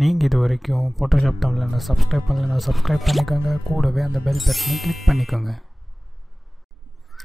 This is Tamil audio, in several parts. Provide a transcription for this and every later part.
நீங்கள் இது வரைக்கும் ஃபோட்டோஷாப் தமிழ்ல சப்ஸ்கிரைப் பண்ணலன்னா சப்ஸ்கிரைப் பண்ணிக்கோங்க. கூடவே அந்த பெல் பட்டனை கிளிக் பண்ணிக்கோங்க.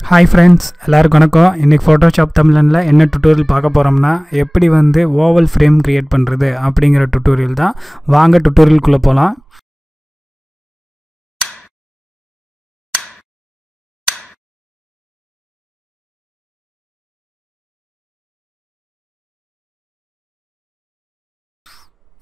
ஹாய் ஃப்ரெண்ட்ஸ் எல்லாருக்கும் வணக்கம். இன்றைக்கி ஃபோட்டோஷாப் தமிழனில் என்ன டுட்டோரியல் பார்க்க போகிறோம்னா எப்படி வந்து ஓவல் ஃப்ரேம் க்ரியேட் பண்ணுறது அப்படிங்கிற டுட்டோரியல் தான். வாங்க டுட்டோரியலுக்குள்ளே போகலாம்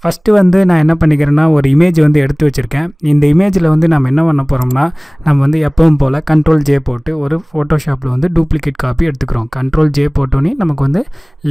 ஃபஸ்ட்டு வந்து நான் என்ன பண்ணிக்கிறேன்னா ஒரு இமேஜ் வந்து எடுத்து வச்சுருக்கேன். இந்த இமேஜில் வந்து நம்ம என்ன பண்ண போகிறோம்னா நம்ம வந்து எப்பவும் போல் கண்ட்ரோல் ஜே போட்டு ஒரு ஃபோட்டோஷாப்பில் வந்து டூப்ளிகேட் காப்பி எடுத்துக்கிறோம். கண்ட்ரோல் ஜே போட்டோன்னே நமக்கு வந்து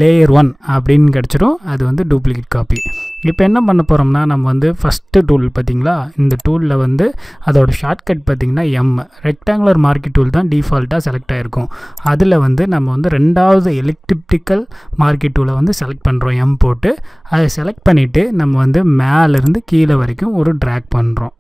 லேயர் ஒன் அப்படின்னு கிடச்சிரும். அது வந்து டூப்ளிகேட் காப்பி இப்போ என்ன பண்ண போகிறோம்னா நம்ம வந்து ஃபஸ்ட்டு டூல் பார்த்திங்களா? இந்த டூலில் வந்து அதோட ஷார்ட்கட் பார்த்திங்கன்னா எம் ரெக்டாங்குலர் மார்க்கெட் டூல் தான் டிஃபால்ட்டாக செலக்ட் ஆகிருக்கும் அதில் வந்து நம்ம வந்து ரெண்டாவது எலக்ட்ரிப்டிக்கல் மார்க்கெட் டூலை வந்து செலக்ட் பண்ணுறோம் எம் போட்டு. அதை செலக்ட் பண்ணிவிட்டு நம்ம வந்து மேலேருந்து கீழே வரைக்கும் ஒரு ட்ராக் பண்ணுறோம்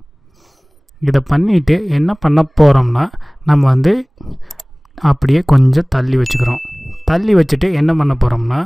இதை பண்ணிவிட்டு என்ன பண்ண போகிறோம்னா நம்ம வந்து அப்படியே கொஞ்சம் தள்ளி வச்சுக்கிறோம். தள்ளி வச்சுட்டு என்ன பண்ண போகிறோம்னா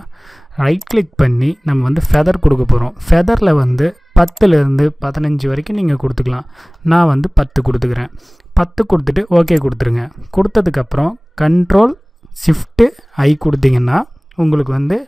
ரைட் கிளிக் பண்ணி நம்ம வந்து ஃபெதர் கொடுக்க போகிறோம் ஃபெதரில் வந்து பத்துலேருந்து பதினஞ்சு வரைக்கும் நீங்கள் கொடுத்துக்கலாம். நான் வந்து பத்து கொடுத்துக்கிறேன். பத்து கொடுத்துட்டு ஓகே கொடுத்துருங்க. கொடுத்ததுக்கப்புறம் கண்ட்ரோல் ஷிஃப்ட்டு ஐ கொடுத்தீங்கன்னா உங்களுக்கு வந்து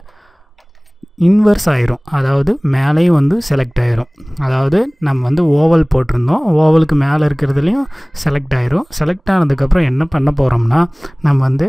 இன்வர்ஸ் ஆயிரும். அதாவது மேலேயும் வந்து செலக்ட் ஆயிரும். அதாவது நம்ம வந்து ஓவல் போட்டிருந்தோம். ஓவலுக்கு மேலே இருக்கிறதுலையும் செலக்ட் ஆயிரும். செலக்ட் ஆனதுக்கப்புறம் என்ன பண்ண போகிறோம்னா நம்ம வந்து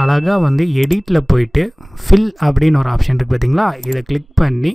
அழகாக வந்து எடிட்டில் போயிட்டு ஃபில் அப்படின்னு ஒரு ஆப்ஷன் இருக்குது பார்த்திங்களா இதை கிளிக் பண்ணி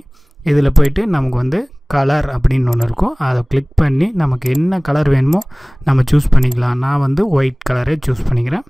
இதில் போயிட்டு நமக்கு வந்து கலர் அப்படின்னு ஒன்று இருக்கும். அதை கிளிக் பண்ணி நமக்கு என்ன கலர் வேணுமோ நம்ம சூஸ் பண்ணிக்கலாம். நான் வந்து ஒயிட் கலரே சூஸ் பண்ணிக்கிறேன்.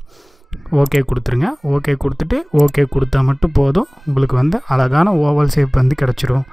ஓகே கொடுத்துருங்க. ஓகே கொடுத்துட்டு ஓகே கொடுத்தா மட்டும் போதும். உங்களுக்கு வந்து அழகான ஓவல் ஷேப் வந்து கிடச்சிரும்.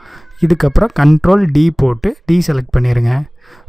இதுக்கப்புறம் கண்ட்ரோல் டி போட்டு டி செலக்ட் பண்ணிடுங்க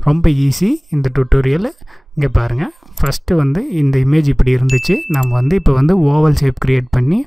ரொம்ப ஈஸி இந்த டுட்டோரியல் இங்கே பாருங்கள் ஃபஸ்ட்டு வந்து இந்த இமேஜ் இப்படி இருந்துச்சு. நம்ம வந்து இப்போ வந்து ஓவல் ஷேப் க்ரியேட் பண்ணி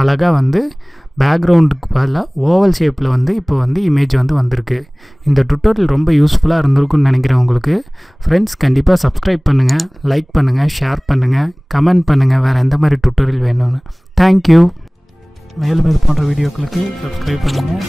அழகாக வந்து பேக்ரவுண்டுக்கு பதிலாக ஓவல் ஷேப்பில் வந்து இப்போ வந்து இமேஜ் வந்து வந்திருக்கு. இந்த டுட்டோரியல் ரொம்ப யூஸ்ஃபுல்லாக இருந்திருக்குன்னு நினைக்கிறேன் உங்களுக்கு. ஃப்ரெண்ட்ஸ் கண்டிப்பாக சப்ஸ்கிரைப் பண்ணுங்கள் லைக் பண்ணுங்கள் ஷேர் பண்ணுங்கள் கமெண்ட் பண்ணுங்கள் வேறு எந்த மாதிரி டுட்டோரியல் வேணும்னு. தேங்க்யூ மேலும் இது போன்ற வீடியோக்களுக்கு சப்ஸ்கிரைப் பண்ணுங்கள்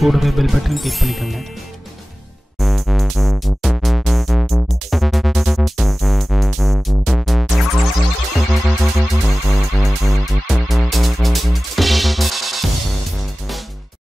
கூடவே பெல் பட்டன் கிளிக் பண்ணிக்கோங்க.